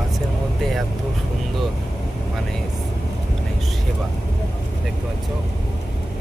বাসের মধ্যে এত সুন্দর মানে মানে সেবা। দেখতে পাচ্ছ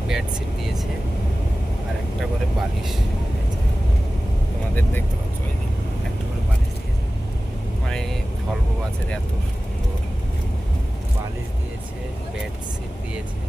বেডশিট দিয়েছে, আর একটা করে বালিশ। তোমাদের দেখতে পাচ্ছ যে একটা করে বালিশ দিয়েছে। মানে ভলভো বাসের এত সুন্দর। বালিশ দিয়েছে বেডশিট দিয়েছে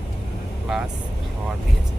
প্লাস খাবার দিয়েছে।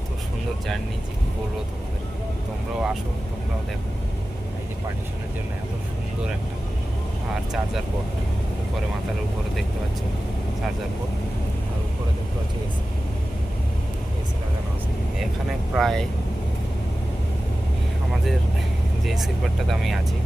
এত সুন্দর জার্নি যে বলব তোমাদের। তোমরাও আসো, তোমরাও দেখো। এই যে পার্টিশনের জন্য এত সুন্দর একটা আর চার্জার পোর্ট উপরে মাথার উপরে দেখতে পাচ্ছ চার্জার পোর্ট আর উপরে দেখতে পাচ্ছ এসি এসি লাগানো আছে। এখানে প্রায় আমাদের যে স্লিপারটাতে আমি আছি,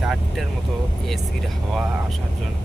চারটের মতো এসির হাওয়া আসার জন্য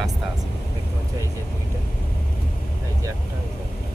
রাস্তা আছে। দেখতে পাচ্ছ এই যে দুইটা, এই যে একটা যে একটা।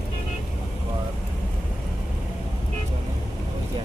যে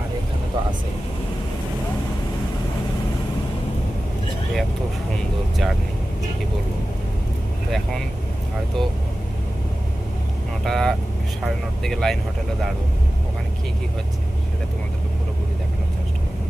আর এখানে তো আছে এত সুন্দর জার্নি কি বলব। তো এখন হয়তো নটা সাড়ে নটার দিকে লাইন হোটেলে দাঁড়াবো। ওখানে কী কী হচ্ছে সেটা তোমাদেরকে পুরোপুরি দেখানোর চেষ্টা করব।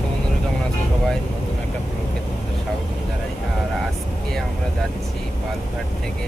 তো বন্ধুরা, কেমন আছো সবাই? নতুন একটা ব্লগে তোমাদের স্বাগত জানাই। আর আজকে আমরা যাচ্ছি বালুঘাট থেকে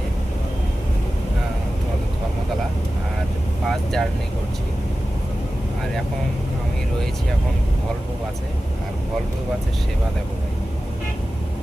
তোমাদের ধর্মতলা। আর বাস জার্নি করছি। আর এখন আমি রয়েছি এখন ভলভো বাসে। আর ভলভো বাসের সেবা দেবো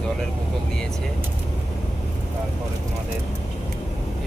জলের বোতল দিয়েছে, তারপরে তোমাদের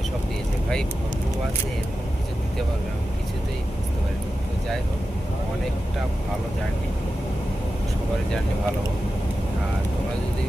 এসব দিয়েছে। ভাই ভলভো বাসে এরকম কিছু দিতে পারবে আমি কিছুতেই বুঝতে পারি তো যাই হোক, অনেকটা ভালো জার্নি সবার জার্নি ভালো হোক। আর তোমরা যদি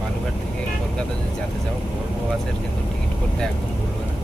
বালুঘাট থেকে কলকাতা যদি যেতে চাও ভলভো বাসের কিন্তু টিকিট করতে একদম ভুলবে না।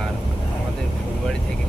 আর আমাদের ফুলবাড়ি থেকে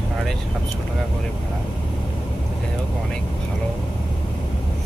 সাড়ে সাতশো টাকা করে ভাড়া। যাই হোক, অনেক ভালো,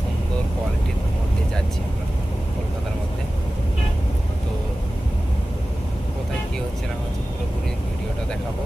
সুন্দর কোয়ালিটির মধ্যে যাচ্ছি আমরা কলকাতার মধ্যে তো কোথায় কী হচ্ছে না হচ্ছে পুরোপুরি ভিডিওটা দেখাবো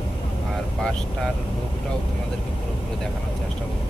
আর বাসটার লুকটাও তোমাদেরকে পুরোপুরি দেখানোর চেষ্টা করব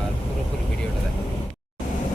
আর পুরোপুরি ভিডিওটা দেখাবো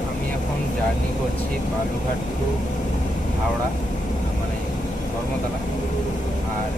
আমি এখন জার্নি করছি বালুঘাট টু হাওড়া মানে ধর্মতলা। আর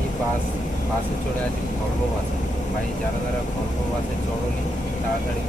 এই বাস, বাসে চড়ে আছি ভলভো বাসে। ভাই, যারা যারা ভলভো বাসে চড়নি, তাড়াতাড়ি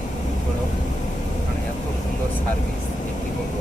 করেও মানে এত সুন্দর সার্ভিস কী বলব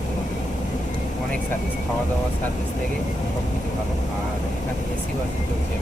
অনেক সার্ভিস খাওয়া দাওয়া সার্ভিস থেকে সব কিছু ভালো। আর এখানে এসি বাসে চলছে।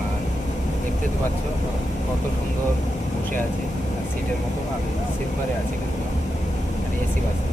আর দেখতে তো পাচ্ছ, কত সুন্দর বসে আছে। আর সিটের মতো আমি স্লিপারে আছি কিন্তু। আর এসি বাসে।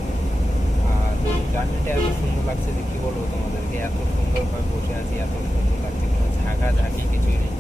আর এত সুন্দর লাগছে যে কী বলব তোমাদেরকে? এত সুন্দরভাবে বসে আছি, এত সুন্দর লাগছে। কোনো ঝাঁকা ঝাঁকি কিছুই নেই।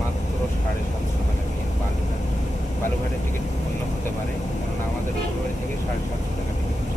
মাত্র সাড়ে সাতশো টাকা নিয়ে বালুঘাট। বালুঘাটের টিকিট অন্য হতে পারে কারণ আমাদের ফুলবাড়ি থেকে সাড়ে সাতশো টাকা টিকিট তো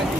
গাইস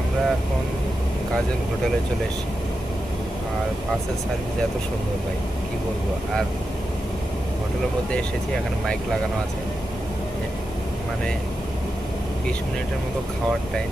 আমরা এখন কাজের হোটেলে চলে এসেছি। আর বাসের সার্ভিস এত সুন্দর ভাই, কি বলব? আর হোটেলের মধ্যে এসেছি, এখানে মাইক লাগানো আছে। মানে বিশ মিনিটের মতো খাওয়ার টাইম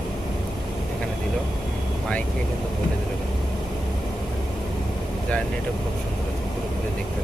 মাইকে কিন্তু বলে দিল জার্নিটা খুব সুন্দর আছে, পুরোপুরি দেখতে।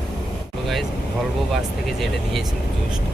তো গাইজ ভলভো বাস থেকে যেটা দিয়েছিল জুসটা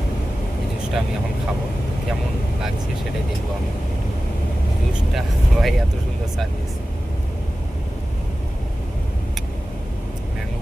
এই জুসটা আমি এখন খাব। কেমন লাগছে সেটাই দেখব আমি। জুসটা ভাই এত সুন্দর সার্ভিস ম্যাঙ্গো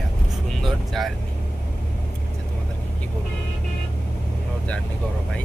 এত সুন্দর জার্নি যে তোমাদেরকে কি বলব তোমরাও জার্নি করো ভাই।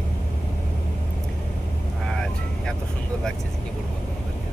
আর এত সুন্দর লাগছে কি বলব তোমাদেরকে।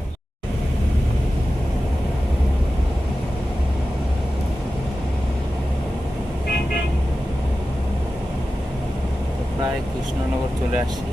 প্রায় কৃষ্ণনগর চলে আসছি।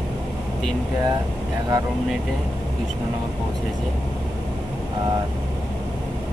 তিনটা এগারো মিনিটে কৃষ্ণনগর পৌঁছেছে। আর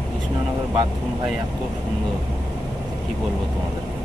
কৃষ্ণনগর বাথরুম ভাই এত সুন্দর। কি বলব তোমাদেরকে?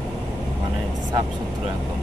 মানে সাফসূত্র একদম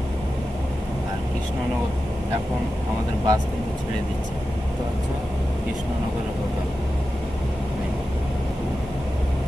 আর কৃষ্ণনগর এখন আমাদের বাস কিন্তু ছেড়ে দিচ্ছে। তো আচ্ছা কৃষ্ণনগরের হোটেল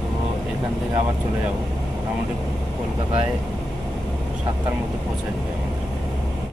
তো এখান থেকে আবার চলে যাব। মোটামুটি কলকাতায় সাতটার মধ্যে পৌঁছে যাবে আমাদের।